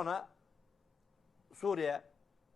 Sonra Suriye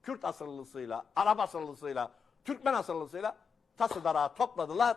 Kürt asıllısıyla, Arap asıllısıyla, Türkmen asıllısıyla tası darağı topladılar.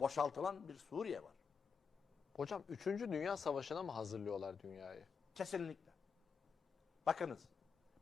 Boşaltılan bir Suriye var. Hocam 3. Dünya Savaşı'na mı hazırlıyorlar dünyayı? Kesinlikle. Bakınız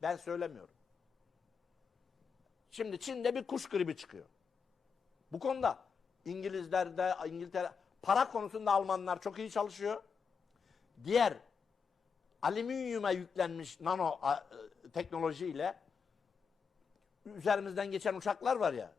ben söylemiyorum. Şimdi Çin'de bir kuş gribi çıkıyor. Bu konuda İngilizler de İngiltere para konusunda Almanlar çok iyi çalışıyor. Diğer alüminyuma yüklenmiş nano a, e, teknolojiyle üzerimizden geçen uçaklar var ya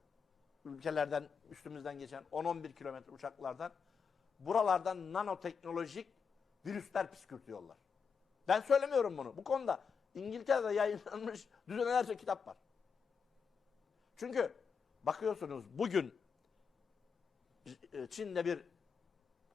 ülkelerden üstümüzden geçen 10-11 kilometre uçaklardan buralardan nanoteknolojik virüsler püskürtüyorlar. Ben söylemiyorum bunu. Bu konuda İngiltere'de yayınlanmış düzenelerce kitap var. Çünkü bakıyorsunuz bugün e, Çin'de bir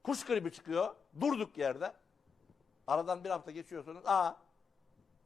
kuş gribi çıkıyor. Durduk yerde. Aradan bir hafta geçiyorsunuz. Aa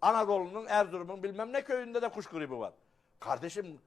Anadolu'nun Erzurum'un bilmem ne köyünde de kuş gribi var. Kardeşim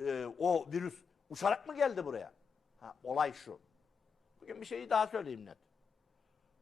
e, o virüs uçarak mı geldi buraya? Ha, olay şu. Bugün bir şeyi daha söyleyeyim net.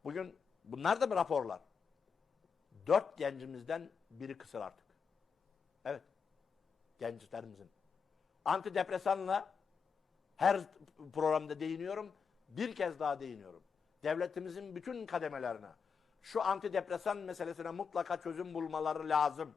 Bugün bunlar da mı raporlar? Dört gencimizden biri kısır artık. Evet. Gençlerimizin. Antidepresanla her programda değiniyorum. Bir kez daha değiniyorum. Devletimizin bütün kademelerine şu antidepresan meselesine mutlaka çözüm bulmaları lazım.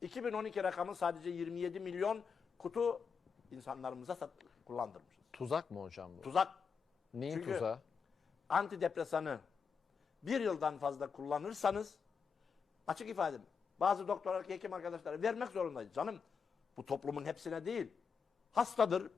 2012 rakamı sadece 27 milyon kutu insanlarımıza sat, kullandırmışız. Tuzak mı hocam bu? Tuzak Neyin Çünkü- tuzağı? antidepresanı bir yıldan fazla kullanırsanız açık ifade bazı doktor hekim arkadaşlara vermek zorundayız. Canım bu toplumun hepsine değil. Hastadır.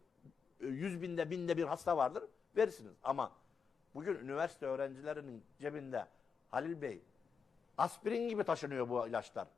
e, Yüz binde binde bir hasta vardır. Verirsiniz. Ama bugün üniversite öğrencilerinin cebinde Halil Bey aspirin gibi taşınıyor bu ilaçlar.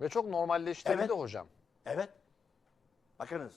Ve çok normalleştirildi Evet. hocam. Evet. Bakınız.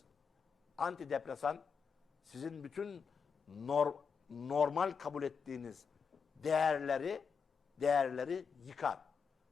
Antidepresan sizin bütün nor- normal kabul ettiğiniz değerleri değerleri yıkar.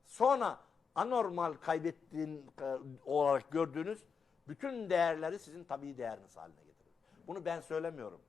Sonra anormal kaybettiğin e, olarak gördüğünüz bütün değerleri sizin tabii değeriniz haline getirir. Bunu ben söylemiyorum.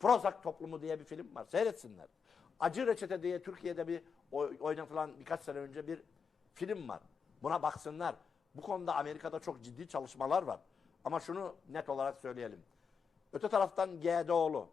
Prozac Toplumu diye bir film var. Seyretsinler. Acı Reçete diye Türkiye'de bir oynatılan birkaç sene önce bir film var. Buna baksınlar. Bu konuda Amerika'da çok ciddi çalışmalar var. Ama şunu net olarak söyleyelim. Öte taraftan GDO'lu.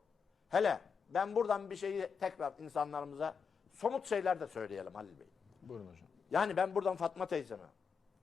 Hele ben buradan bir şeyi tekrar insanlarımıza somut şeyler de söyleyelim Halil Bey. Buyurun hocam. Yani ben buradan Fatma teyzeme,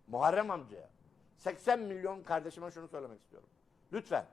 Muharrem amcaya, 80 milyon kardeşime şunu söylemek istiyorum. Lütfen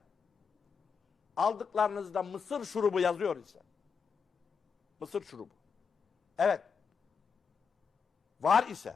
aldıklarınızda mısır şurubu yazıyor ise mısır şurubu. Evet. Var ise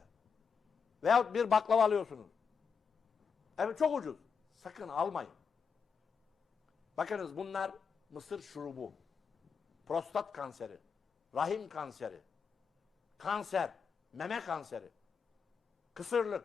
veyahut bir baklava alıyorsunuz. Evet çok ucuz. Sakın almayın. Bakınız bunlar mısır şurubu. Prostat kanseri, rahim kanseri, kanser, meme kanseri, kısırlık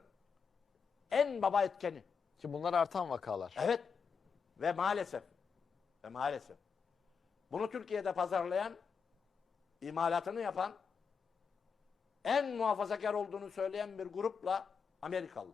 en baba etkeni. Ki bunlar artan vakalar. Evet. Ve maalesef ve maalesef bunu Türkiye'de pazarlayan, imalatını yapan, en muhafazakar olduğunu söyleyen bir grupla Amerikalı.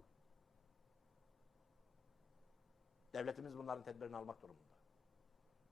Devletimiz bunların tedbirini almak durumunda.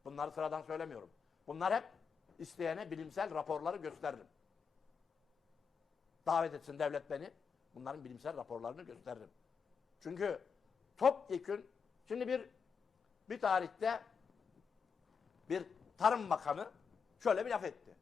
Bunları sıradan söylemiyorum. Bunlar hep isteyene bilimsel raporları gösteririm. Davet etsin devlet beni. Bunların bilimsel raporlarını gösteririm. Çünkü topyekün şimdi bir bir tarihte bir tarım bakanı şöyle bir laf etti.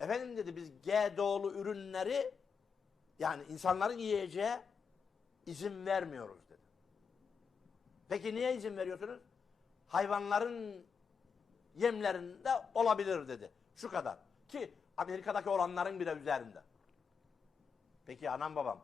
Efendim dedi biz GDO'lu ürünleri yani insanların yiyeceğe izin vermiyoruz dedi. Peki niye izin veriyorsunuz? Hayvanların yemlerinde olabilir dedi. Şu kadar. Ki Amerika'daki olanların bile üzerinde. Peki anam babam.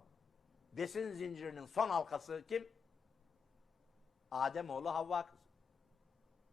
Besin zincirinin son halkası kim? Ademoğlu Havva kızı.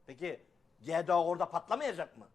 Peki GDO orada patlamayacak mı?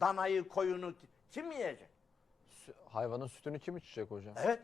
Danayı, koyunu kim yiyecek? Sü- Hayvanın sütünü kim içecek hocam? Evet.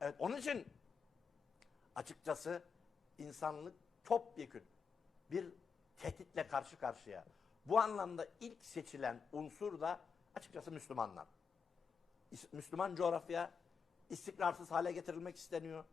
Evet onun için açıkçası insanlık topyekün bir tehditle karşı karşıya. Bu anlamda ilk seçilen unsur da açıkçası Müslümanlar. İs- Müslüman coğrafya istikrarsız hale getirilmek isteniyor.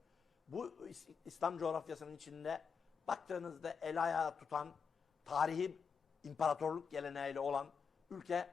Bu İs- İslam coğrafyasının içinde baktığınızda el ayağı tutan tarihi imparatorluk geleneğiyle olan ülke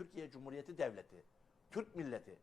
Türkiye Cumhuriyeti Devleti, Türk milleti.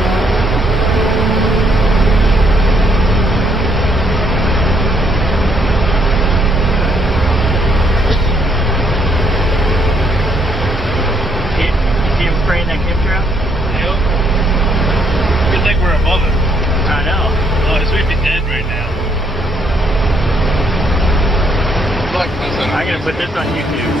Put this on YouTube.